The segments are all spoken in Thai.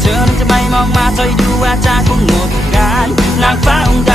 เธอนั้นจะไม่มองมาคอยดูว่าจะคงหมดงานนางฟ้าองค์ใด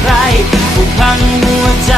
ใครผูกพันหัวใจ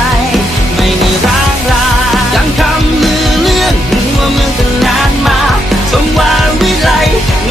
ไม่ในร้างรางยังคำลือเลื่อนหัวเมืองตั้งนานมาสมวาวิไล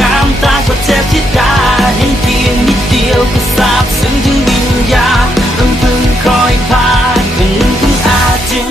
งามตากว่าเทพธิดาเห็นเพียงนิดเดียวก็ทราบซึ้งถึงวิญญาลำพึงคอยพาคนหนึ่งคุณอาจิน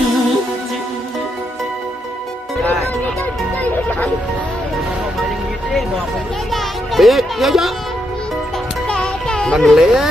เบรกเยอะๆนั่นแล้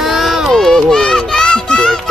ว Correct.